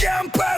кемпер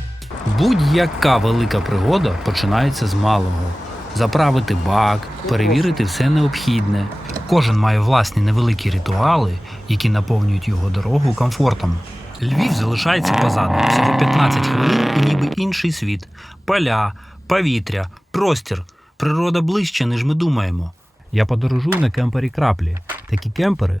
Будь-яка велика пригода починається з малого. Заправити бак, перевірити все необхідне. Кожен має власні невеликі ритуали, які наповнюють його дорогу комфортом. Львів залишається позаду. Всього 15 хвилин і ніби інший світ. Поля, повітря, простір. Природа ближче, ніж ми думаємо. Я подорожую на кемпері краплі. Такі кемпери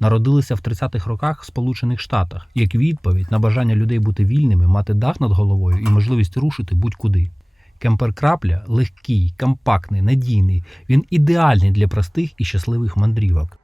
народилися в 30-х роках в Сполучених Штатах як відповідь на бажання людей бути вільними, мати дах над головою і можливість рушити будь-куди. Кемпер крапля легкий, компактний, надійний. Він ідеальний для простих і щасливих мандрівок.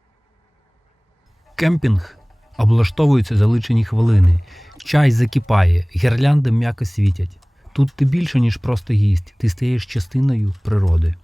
Кемпінг облаштовується за личені хвилини. Чай закипає, гірлянди м'яко світять. Тут ти більше, ніж просто гість, ти стаєш частиною природи.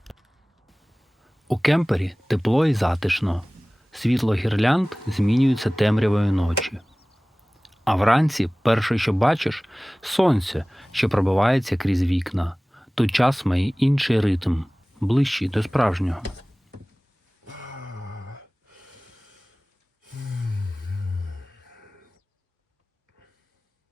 У кемпері тепло і затишно. Світло гірлянд змінюється темрявою ночі. А вранці перше, що бачиш, сонце, що пробивається крізь вікна. Тут час має інший ритм, ближчий до справжнього.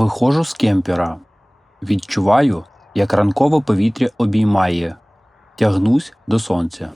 Виходжу з кемпера. Відчуваю, як ранкове повітря обіймає. Тягнусь до сонця.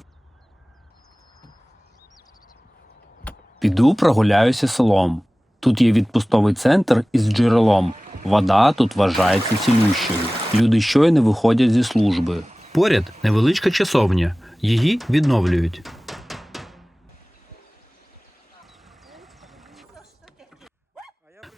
Піду прогуляюся селом. Тут є відпустовий центр із джерелом. Вода тут вважається цілющою. Люди щойно виходять зі служби. Поряд невеличка часовня. Її відновлюють.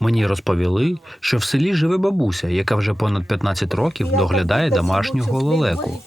Мені розповіли, що в селі живе бабуся, яка вже понад 15 років доглядає домашнього лелеку.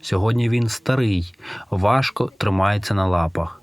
Сьогодні він старий, важко тримається на лапах.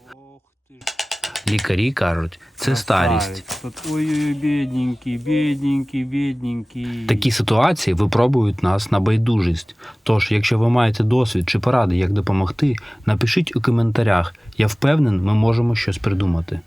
Лікарі кажуть, це старість. Ой, бідненький, бідненький, бідненький. Такі ситуації випробують нас на байдужість. Тож, якщо ви маєте досвід чи поради, як допомогти, напишіть у коментарях. Я впевнений, ми можемо щось придумати.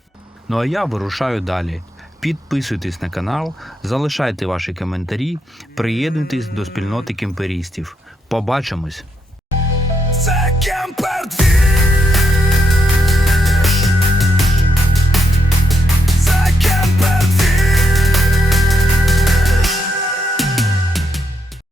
Ну а я вирушаю далі. Підписуйтесь на канал, залишайте ваші коментарі, приєднуйтесь до спільноти кемперістів. Побачимось!